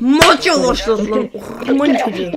Maça başladı lan. Orman çocuğu.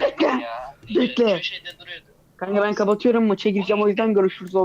Bekle. Köşede duruyordu. Kanka ben kapatıyorum maça gireceğim o yüzden görüşürüz. Vay.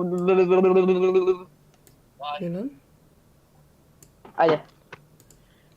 Ne lan? Hadi.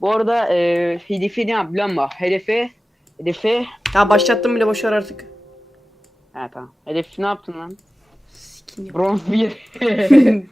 Bu arada e, hedefi ne yap biliyor musun? Hedefi Hedefi Ya başlattım bile boşver artık. Ha tamam. Hedefi ne yaptın lan? Sikini yap. Bronz 1.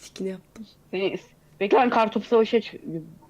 Sikini yaptım. Seni Bekle lan kartopu savaşı aç.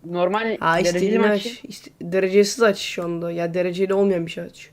Normal Ha dereceli istediğini mi aç. İste- derecesiz aç şu anda. Ya dereceli olmayan bir şey aç.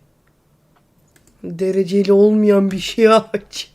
Dereceli olmayan bir şey aç.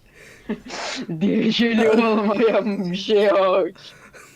Dereceli olmayan bir şey aç.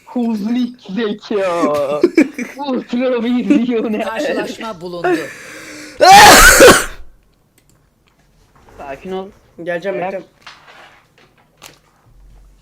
Huznik zeka. Ultra vizyoner. Karşılaşma bulundu. Sakin ol. Geleceğim Bırak. bekle.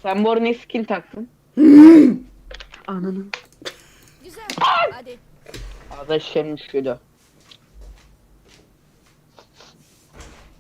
Sen bu arada ne skill taktın? Ananın. Hadi. Şişirmiş şuydu.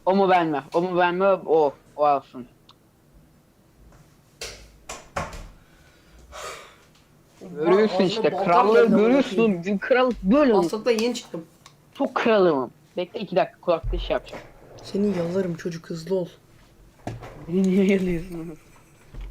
O mu ben mi? O mu ben mi? O. O alsın. Görüyorsun işte baltam görüyorsun. Bizim kral böyle olur. Hastalıktan yeni çıktım. Çok kralım. Bekle iki dakika kulakta iş yapacağım. Seni yalarım çocuk hızlı ol. Beni niye yalıyorsun?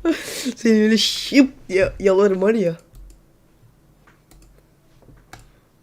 Seni öyle şıp ya yalarım var ya.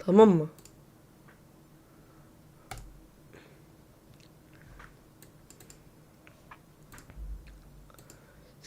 Tamam mı?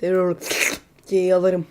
Öyle diye yalarım.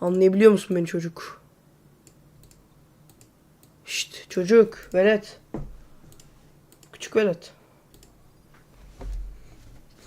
Anlayabiliyor musun beni çocuk? Şşt çocuk velet. Küçük velet.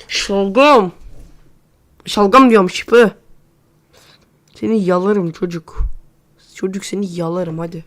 Şalgam. Şalgam diyorum şipi. Seni yalarım çocuk. Çocuk seni yalarım hadi.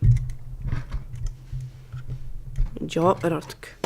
Cevap ver artık.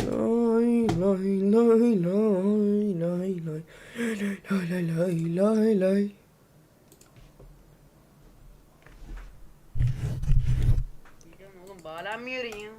Lay lay lay lay lay lay lay lay lay lay lay bağlanmıyor ya.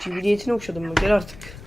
Cibiliyetini okşadım mı? Gel artık.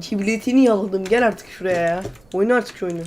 Cibiliyetini yaladım. Gel artık şuraya ya. Oyna artık şu oyunu.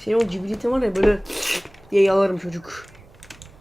Senin o cibiliyetin var ya böyle diye yalarım çocuk.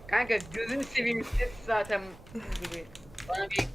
Kanka gözünü seveyim ses zaten gibi. Bana bir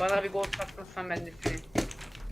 bana bir gol atmasan ben de seni.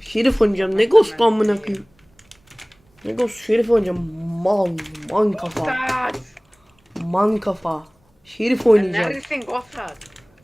Şerif oynayacağım. Ne ghost lan amına koyayım. Ne ghost şerif oynayacağım. Mal, man kafa. Man kafa. Şerif oynayacağım. neredesin Gostat?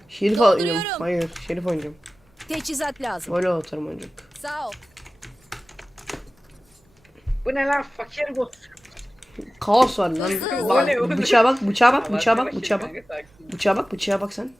Şerif oynayacağım. Hayır, şerif oynayacağım. Teçhizat lazım. Öyle atarım ancak. Sağ ol. Bu ne lan fakir Gostat? Kaos var lan. Hızlı, Bak, hızlı. bıçağa bak, bıçağa bak, bıçağa bak, bıçağa bak. kanka, sakin. Bıçağa bak, bıçağa bak sen.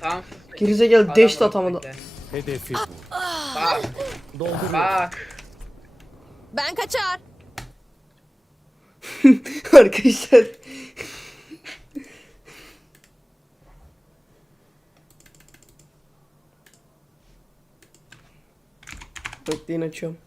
Tamam. Gerizekalı dash de atamadı. Hedefi bu. Bak Dolduruyor. bak. Ben kaçar. Arkadaşlar. Bekleyin açıyorum.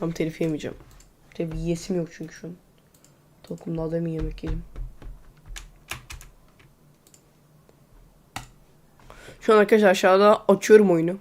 Tam telif yemeyeceğim. Telif yiyesim yok çünkü şu an. Tokumda adamı yemek yedim. Şu an arkadaşlar aşağıda açıyorum oyunu.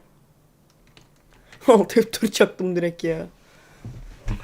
Alt F4 çaktım direkt ya.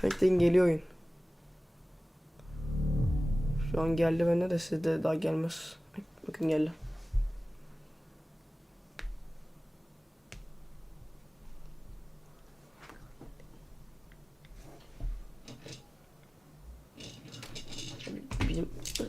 Bekleyin geliyor oyun. Şu an geldi bende de sizde daha gelmez. Bakın geldi.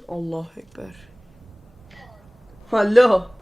Allahu Ekber. Alo.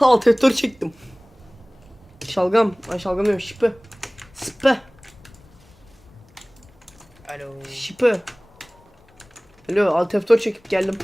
Alt F4 çektim. Şalgam. Ay şalgam diyorum şipi. Sıpı. Alo. Şipi. Alo alt F4 çekip geldim.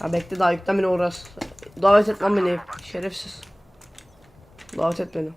Ha bekle daha yüklemene uğras. Davet et lan beni şerefsiz. Davet et beni.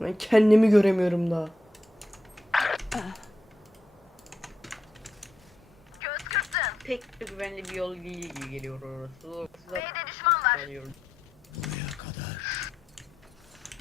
Ben kendimi göremiyorum daha. pek de güvenli bir yol değil gibi geliyor orası. B'de düşman var.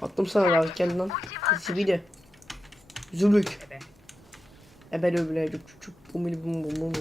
Attım sana daha gel lan. Zibidi. Zülük. Ebe. Ebele öbele cuk cuk bumili bum bum bum.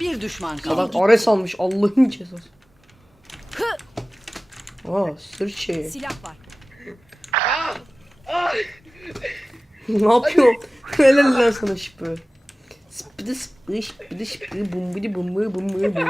Bir düşman kaldı. Adam Ares almış Allah'ın cezası. Aa sırt şey. Silah var. Ne yapıyor? Helal lan sana şıpı. Spidi spidi spidi spidi bumbidi bumbu bumbu bum.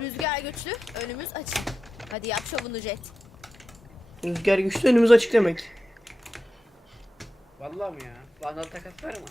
Rüzgar güçlü. Önümüz açık. Hadi yap şovunu Jet. Rüzgar güçlü önümüz açık demek. Vallahi mi ya? Vandal takas var mı?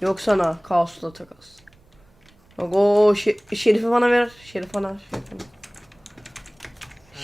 Yok sana kaosla takas. Bak o şe- Şerif'i bana ver. Şerif bana. Şerif bana.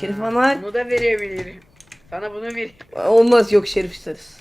Şerif bana. Bunu da verebilirim. Sana bunu ver. Olmaz yok Şerif isteriz.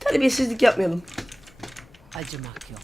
Terbiyesizlik yapmayalım. Acımak yok.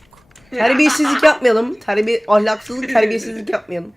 Terbiyesizlik yapmayalım. Terbiye ahlaksızlık terbiyesizlik yapmayalım.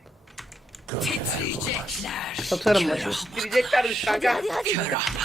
Satarım maçı. Bitireceklermiş kanka.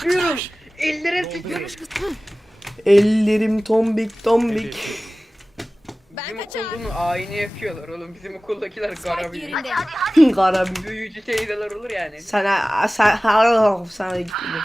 Buyurun. Ellerim titriyor. Ellerim tombik tombik. Ben Bizim okulun ayini yakıyorlar oğlum. Bizim okuldakiler yerinde. Garabim. Büyücü teyzeler olur yani. Sana sen sana gitmedi.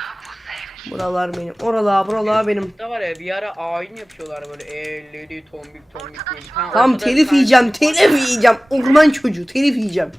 Buralar benim. Oralar buralar benim. Da var ya bir ara ayin yapıyorlar böyle elleri tombik tombik. Ha, Tam ortada telif yiyeceğim, tane- telif yiyeceğim. Orman çocuğu, telif yiyeceğim.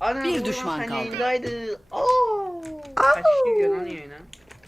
Ana, Bir düşman sen kaldı. yayındaydı. Aa! Kaç kişi geliyor lan yayına?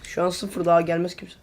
Şu an sıfır daha gelmez kimse.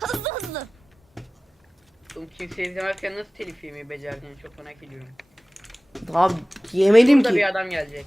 Hızlı hızlı. Oğlum kimse izlemezken nasıl telif yemeyi becerdin çok merak ediyorum. Daha yemedim Burada ki. bir adam gelecek.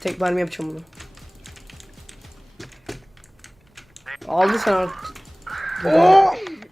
Tek mermi yapacağım bunu. Aldı sen artık.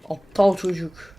Aptal çocuk.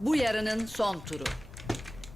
Bu yarının son turu.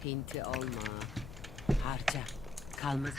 Pinti olma. Harca. Kalmaz.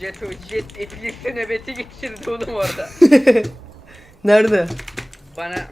Jet o jet etkisi nöbeti geçirdi oğlum orada. Nerede? Bana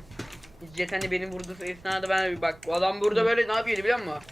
Jet hani benim vurduğu esnada ben bir bak bu adam burada böyle ne yapıyordu biliyor musun?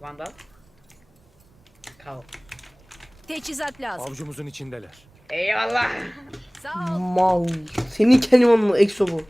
Vandal. Kal. Teçhizat lazım. Avcumuzun içindeler. Eyvallah. Sağ ol. Mal. Senin kelimanla exo bu.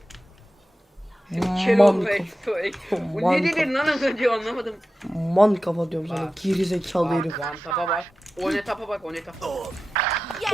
Man, ekso ekso. Bu ne dedin lan az önce anlamadım. man kafa diyorum sana. Bak. Geri zekalı Bak herif. one tapa bak. O ne tapa bak o ne tapa. Gel.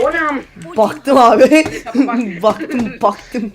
O ne am? Baktım abi. Bak. baktım baktım.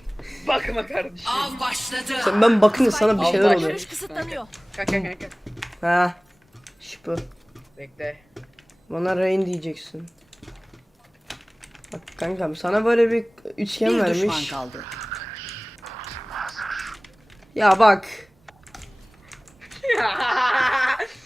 Bakma kardeşim. Av başladı. Sen ben bakınca sana bir şeyler oluyor. Görüş kısıtlanıyor. Kanka. Ha. Şıpı. Bekle. Bana rain diyeceksin. Bak kankam sana böyle bir üçgen Bir düşman vermiş. kaldı. Ya bak.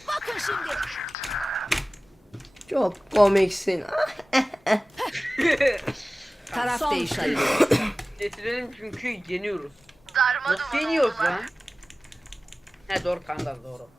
Bakın şimdi. Çok komiksin. Taraf değiştiriyor. Getirelim çünkü yeniyoruz. Nasıl yeniyoruz lan? He doğru kandal doğru.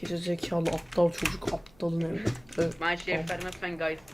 Geri zekalı aptal çocuk aptalın evladı. Evet. Ben şerif vermezsen gaysın.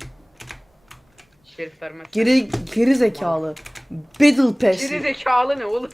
Şerif vermezsen. Geri geri zekalı. Battle Pass. Geri zekalı ne oğlum?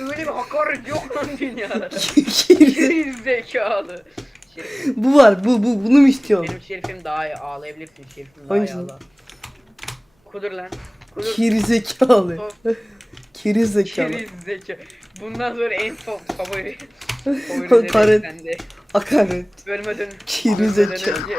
Öyle bir hakaret yok lan dünyada. Geri- zekalı. Şerif. bu var bu bu bunu mu istiyorsun? Benim şerifim daha iyi ağlayabilirsin şerifim daha Hangisi? iyi ağla. Kudur lan. Kudur. Geri zekalı. Geri zekalı. Geri zekalı. Bundan sonra en son favori. Hakaret. Hakaret. Ölmeden, ölmeden zekalı. önce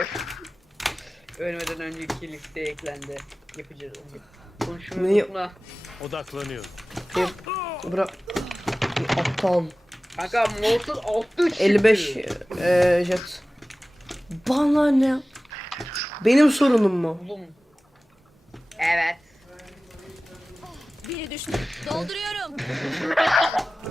Ölmeden önceki listeye eklendi. Yapacağız onu. Konuşmayı Neyi- unutma. Odaklanıyor. Bırak. Aptal. Kanka Mosul 6 çıktı. 55 eee jet. Bana ne? Benim sorunum mu? Oğlum. Evet. Biri düştü. Dolduruyorum.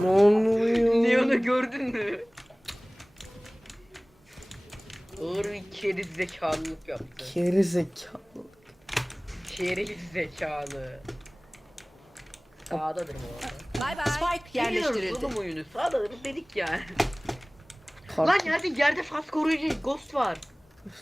Ne oluyor? Neon'u gördün mü? Ağır bir keri zekalılık yaptı. Geri zekalı. Keri zekalı. Sağdadır bu arada. Bay bay. Spike Biliyoruz yerleştirildi. oğlum oyunu. Sağdadır dedik yani. Lan yerde yerde fas koruyucu ghost var.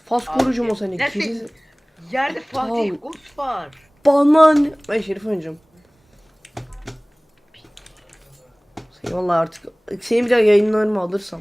Fas korucum o seni. Nerede? Geri... Yerde. Fatih ghost var. Bana ne? Ben Şerif oynayacağım. Seni vallahi artık seni bir daha yayınlarıma alırsam.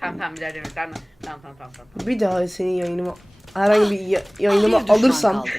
Tamam tamam bir daha deme. Tamam tamam tamam tamam. tamam. Bir daha senin yayınıma herhangi bir ya- yayınıma Bir düşman alırsam kaldı.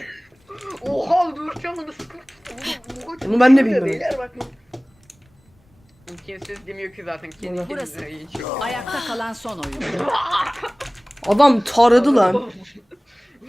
Oha dur canını sıkıntı. Onu ben de bilmiyorum. Kimsiz demiyor ki zaten. Kendi. Burası. kendine geçiyor. Ayakta kalan son oyun. adam taradı lan.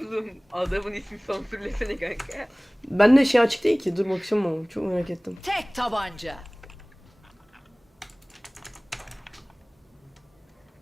Oğlum adamın ismi sansürlesene kanka. Ben de şey açık değil ki. Dur bakacağım ama çok merak ettim. Tek tabanca.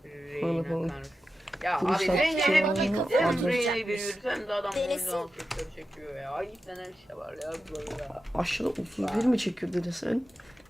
Reyna bakalım. tanrısı. Ya abi. Reyna hem Adres. hem Reyna'yı veriyoruz hem de adam Neresi? oyunu alt çekiyor ya. Ayıp denen bir şey var ya böyle ya. Aşağıda 31 mi çekiyor dedi sen?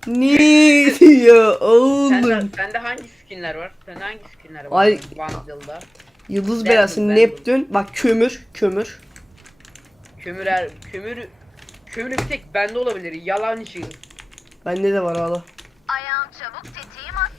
Ne diyor Sende, oğlum? sende hangi skinler var? Sende hangi skinler var? Ay. Vandal'da. Yıldız Ben- belası, ben- Neptün. Bak kömür, kömür. Kömür er, kömür kömür bir tek bende olabilir. Yalancı. Bende de var hala.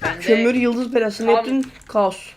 Bende Kömür, yıldız belası, Tam- Neptün, kaos.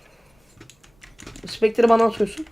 Spectre'ı bana atıyorsun.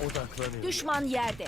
Odaklanıyorum. Düşman yerde.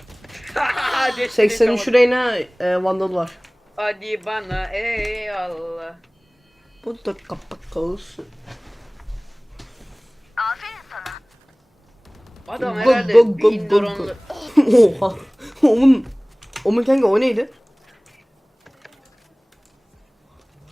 Hadi 83 şurayına e, Vandal var. Hadi bana ey Allah. Bu da kapak kaos. Adam herhalde gog, gog, beyin gog, nöronlu. Oha. Onun Onun kanka o neydi?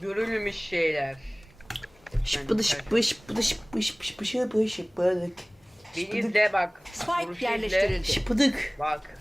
Görülmüş şeyler. Şıppıdı şıppı şıppıdı şıppı şıppı şıppı şıppı şıppıdık. Bir izle bak. Spike yerleştirildi. Şıppıdık. Bak.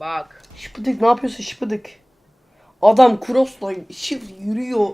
Bak. Şıppıdık ne yapıyorsun şıppıdık? Adam crossla shift yürüyor.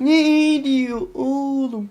Ne diyor oğlum?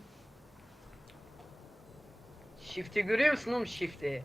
Shift'i görüyor musun oğlum shift'i?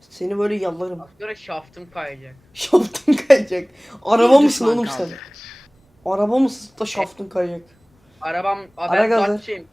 Seni böyle yallarım. Bak sonra shaft'ım kayacak. Şaftın kayacak. Araba Bir mısın düşman oğlum kaldı. sen? Araba mısın da şaftın kayacak? Arabam, ben gazı. Dutch'ıyım.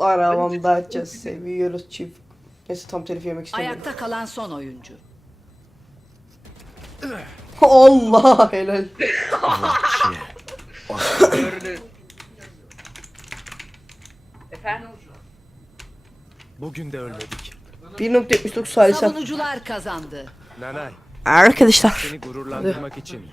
Arabamda açacağız seviyoruz çift. Neyse tam telif yemek istemiyorum. Ayakta kalan son oyuncu. Allah helal. Gördün. Efendim? Bugün de ölmedik. 1.79 salisa. Savunucular kazandı. Nanay, Arkadaşlar. seni gururlandırmak için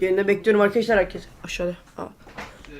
Yerine bekliyorum arkadaşlar herkes. Aşağıda. Aa.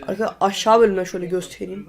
Arka aşağı bölümden şöyle göstereyim.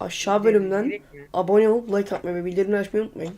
Aşağı bölümden abone olup like atmayı ve bildirimleri açmayı unutmayın.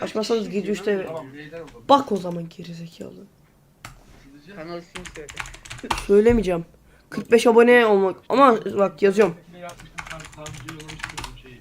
Açmazsanız gece 3'te bak o zaman gerizekalı. Kanal söyle. Söylemeyeceğim. 45 abone olmak ama bak yazıyorum.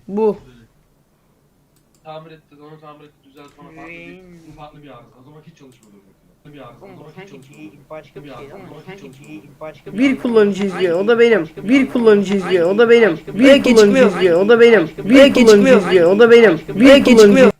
Bu. Tamir etti, onu tamir etti, düzeltti sonra farklı bir, bu farklı bir arıza. O zaman hiç çalışmıyordu. Farklı bir arıza, o zaman bu hiç çalışmıyordu. başka bir şey ama bu sanki başka Bir kullanıcı izliyor o da benim. Bir kullanıcı izliyor o da benim. Bir bir- kullanıcı izliyor o da benim. Bir- Bir kullanıcı izliyor o da benim. Bir- Bir kullanıcı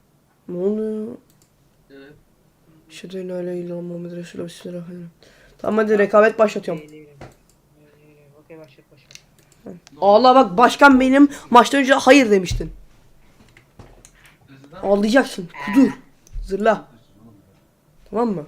Ne oluyor? La ilahe illallah Muhammed Resulullah bismillahirrahmanirrahim. Tamam hadi rekabet başlatıyorum. Okey başlat başlat. Allah bak başkan benim maçtan önce hayır demiştin. Ağlayacaksın. Kudur. Zırla. Tamam mı?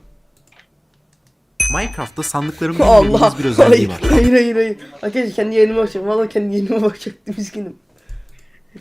Minecraft'ta sandıkların Allah. bir özelliği Hayır var. hayır hayır. hayır. Arkadaşlar kendi yayınıma bakacağım. Valla kendi yayınıma bakacaktım üzgünüm.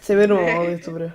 Severim ama YouTuber'ı.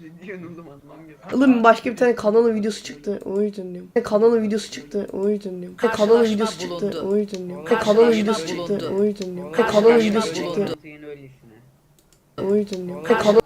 Ne diyorsun oğlum anlamıyorum. Oğlum başka bir tane kanalın videosu çıktı. O yüzden diyorum. Kanalın videosu çıktı. O yüzden diyorum. Kanalın Karşılaşma videosu çıktı. bulundu. O yüzden diyorum. Kanalın videosu çıktı. bulundu. O yüzden diyorum. Kanalın videosu bulundu. çıktı. Senin öylesine. O yüzden diyorum. Karşı- Kanal...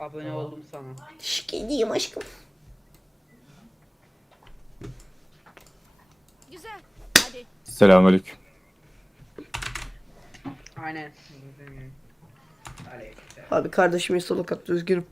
Abone oldum sana. Şikayetiyim aşkım. Güzel. Hadi. Selamünaleyküm. Aynen. Abi kardeşim installok attı üzgünüm.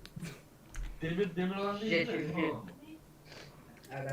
demir, demir olan değil de. şey.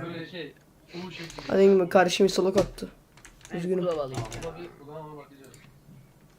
Böyle şey, U şekli. Hadi gibi kardeşim installok attı. Üzgünüm. Kulağı alayım.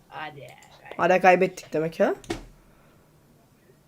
Hadi. Hala kaybettik demek ha?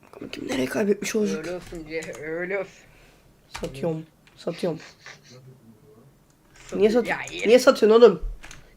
Bakalım kim nereye kaybetmiş olacak? Öyle olsun diye öyle olsun. Satıyorum. Satıyorum. Niye sat Ya, Niye satıyorsun oğlum?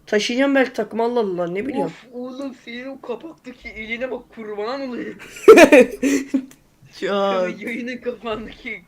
Taşıyacağım belki takım Allah Allah ne biliyorum. Of oğlum senin o kapaktaki eline bak kurban olayım. Ya. Yayının kafandaki.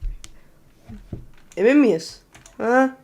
Emin miyiz? Ha?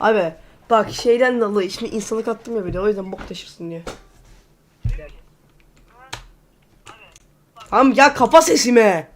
Abi bak şeyden dolayı şimdi insanlık attım ya de o yüzden bok taşırsın diye. Tamam ya kapa sesimi.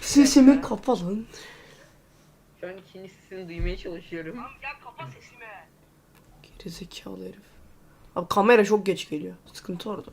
Sesimi kapa lan. Şu an ikinci sesini duymaya çalışıyorum. Gerizekalı herif. Abi kamera çok geç geliyor. Sıkıntı orada.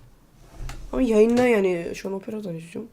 Ama yayında yani şu an operadan izliyorum.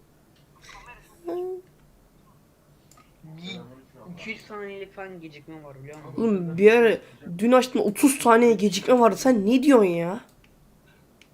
200 saniyelik falan gecikme var biliyor musun? Oğlum bir ara dün açtım 30 saniye gecikme vardı. Sen ne diyorsun ya?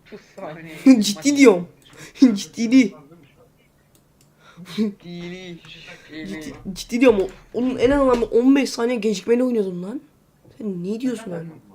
30 saniye. Ciddi diyorum. Ciddi değil. Dili. Ciddi diyorum. Onun en azından 15 saniye gecikmeli oynuyordum lan. Sen ne diyorsun abi? Diyor Şu an bir tane oğlum. olacak mı?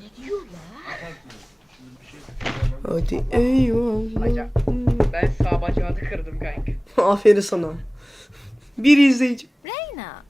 Ne diyor la? Hadi eyvallah. Ben sağ bacağını kırdım kanka. Aferin sana. Bir izleyici. Reyna.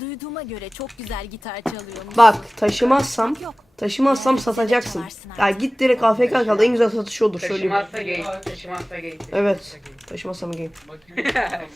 Duyduğuma göre çok güzel gitar çalıyormuş. Bak taşımazsam Yok. taşımazsam satacaksın. Ya git direkt AFK kal en güzel satışı olur söyleyeyim. Taşımazsa gay. Taşımazsa gay. Evet. Taşımazsam game.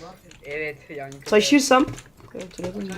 Evet yankı. Taşırsam Hatırladım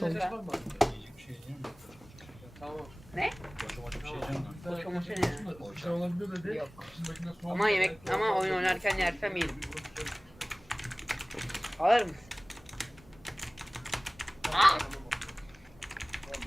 Sen mı? De Mecet makinesi oldu. var mı? Tamam. Ne? Tamam. Boşamaşı ne? Şey olabilir makine soğuk. Ama yemek ama oyun oynarken yersem yerim. Alır mısın?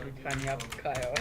Lütfen yap Kayo.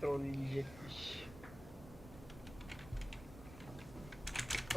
Troll yiyecekmiş.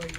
Ay.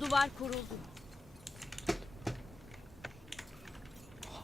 Duvar kuruldu.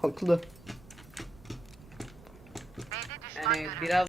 Haklı. Yani biraz